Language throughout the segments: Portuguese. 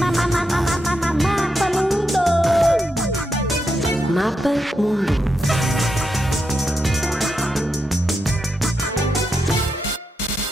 Mama, mama, mama, mama, mundo. Mapa Mundo.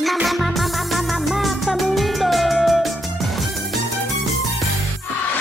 Mama, mama.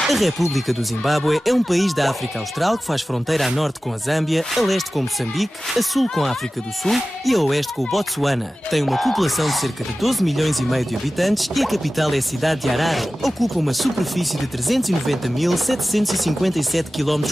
A República do Zimbábue é um país da África Austral que faz fronteira a norte com a Zâmbia, a leste com Moçambique, a sul com a África do Sul e a oeste com o Botsuana. Tem uma população de cerca de 12 milhões e meio de habitantes e a capital é a cidade de Harare. Ocupa uma superfície de 390.757 km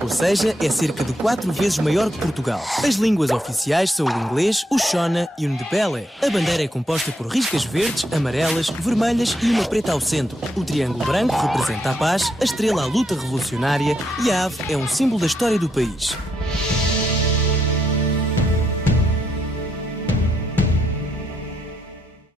ou seja, é cerca de 4 vezes maior que Portugal. As línguas oficiais são o inglês, o Shona e o Ndebele. A bandeira é composta por riscas verdes, amarelas, vermelhas e uma preta ao centro. O triângulo branco representa a paz, a estrela a luta revolucionária e a ave é um símbolo da história do país.